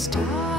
next time.